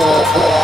Oh,